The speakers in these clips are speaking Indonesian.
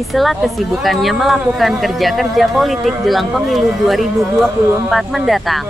sela kesibukannya melakukan kerja-kerja politik jelang pemilu 2024 mendatang.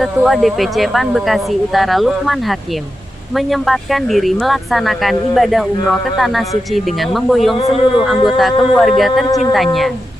Ketua DPC PAN Bekasi Utara Lukman Hakim menyempatkan diri melaksanakan ibadah umroh ke Tanah Suci dengan memboyong seluruh anggota keluarga tercintanya.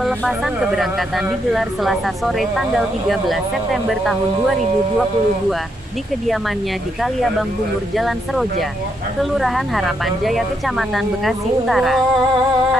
Pelepasan keberangkatan digelar Selasa sore tanggal 13 September tahun 2022 di kediamannya di Kaliabang Bungur Jalan Seroja, Kelurahan Harapan Jaya Kecamatan Bekasi Utara.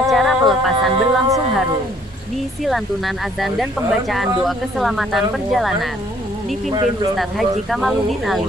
Acara pelepasan berlangsung haru, diisi lantunan azan dan pembacaan doa keselamatan perjalanan, dipimpin Ustadz Haji Kamaludin Ali.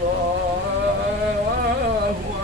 الله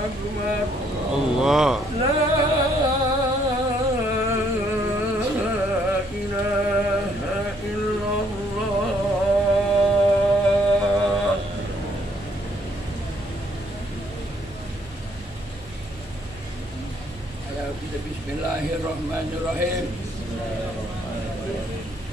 أكبر. الله لا إله إلا الله. بسم الله الرحمن الرحيم.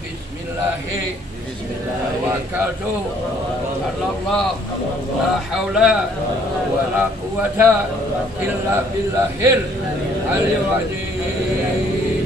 بسم الله. توكلت على الله لا حول ولا قوة إلا بالله العلي العظيم.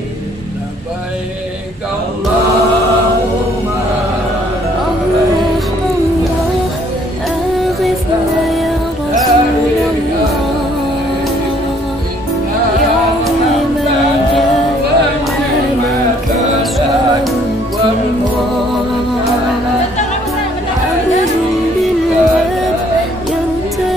لبيك اللهم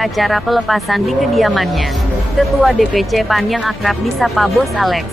acara pelepasan di kediamannya, Ketua DPC PAN yang akrab disapa Bos Alex,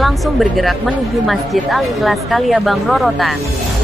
langsung bergerak menuju Masjid Al-Ikhlas Kaliabang Rorotan,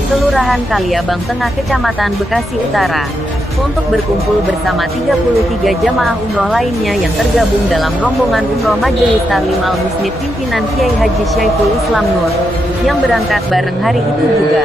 Kelurahan Kaliabang Tengah Kecamatan Bekasi Utara, untuk berkumpul bersama 33 jamaah umroh lainnya yang tergabung dalam rombongan umroh Majelis Taklim Al-Musnid pimpinan Kiai Haji Syaiful Islam Nur, yang berangkat bareng hari itu juga.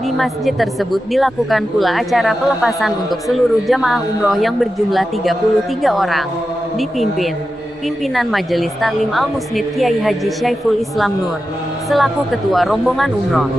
Di masjid tersebut dilakukan pula acara pelepasan untuk seluruh jamaah umroh yang berjumlah 33 orang. Dipimpin pimpinan Majelis Taklim Al-Musnid Kiai Haji Syaiful Islam Nur, selaku ketua rombongan umroh.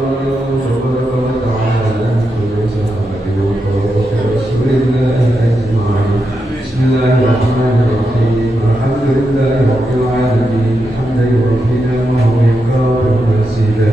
بسم الله الرحمن الرحيم الحمد لله رب العالمين حمدا يوفينا وهو يكافئ مزيدا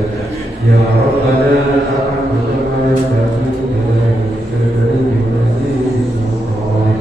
يا ربنا لك الحمد كما ينبغي لجلالك الكريم والعزيز والكرام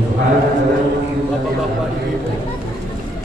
سبحانك لا نحصي Bapak-bapak, ibu-ibu,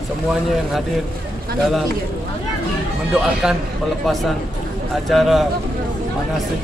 semuanya yang hadir dalam mendoakan pelepasan acara manasik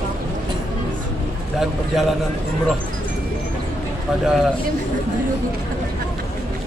dan perjalanan umroh pada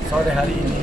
sore hari ini.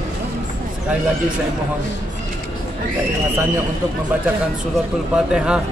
Sekali lagi saya mohon keikhlasannya untuk membacakan suratul Fatihah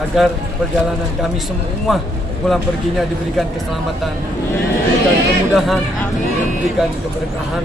agar perjalanan kami semua pulang perginya diberikan keselamatan, diberikan kemudahan, diberikan keberkahan.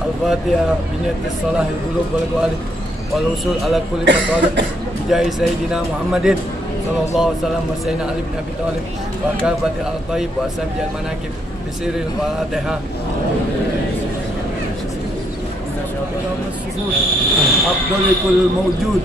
Al-Fatihah biniyatis salahil qulub wal qalib wal usul ala kulli matalib bijai sayyidina Muhammadin sallallahu wasallam wa sayyidina Ali bin Abi Thalib wa kafatil al-tayyib wa ashabil manakib bisiril Fatihah. Abdulikul mawjud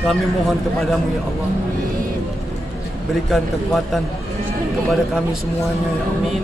Kami mohon kepadamu ya Allah Berikan kekuatan kepada kami semuanya ya Allah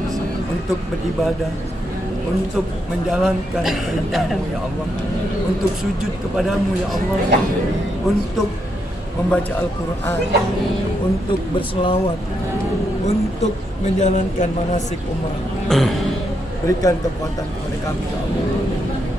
Untuk beribadah Untuk menjalankan perintahmu ya Allah Untuk sujud kepadamu ya Allah Untuk membaca Al-Quran Untuk berselawat Untuk menjalankan manasik umrah Berikan kekuatan kepada kami ya Allah.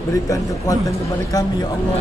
Berikan kekuatan kepada kami ya Allah.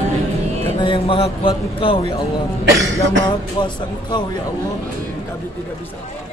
Karena yang maha kuat Engkau ya Allah. Yang maha kuasa Engkau ya Allah. Kami tidak bisa apa-apa.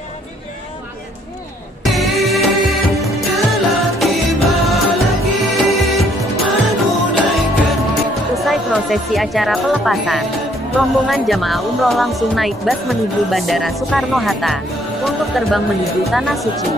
Prosesi acara pelepasan, rombongan jamaah umroh langsung naik bus menuju Bandara Soekarno-Hatta untuk terbang menuju Tanah Suci.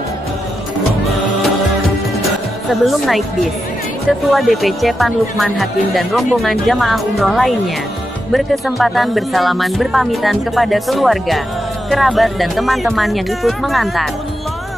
Sebelum naik bis, Ketua DPC PAN Lukman Hakim dan rombongan jamaah umroh lainnya berkesempatan bersalaman berpamitan kepada keluarga, kerabat dan teman-teman yang ikut mengantar.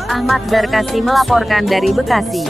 Ahmad Zarkasi melaporkan dari Bekasi.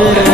Doo-doo.